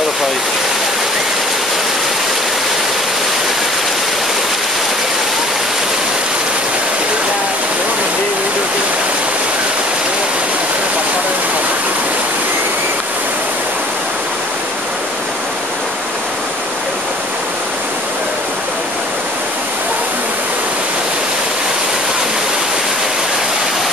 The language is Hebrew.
Spotify.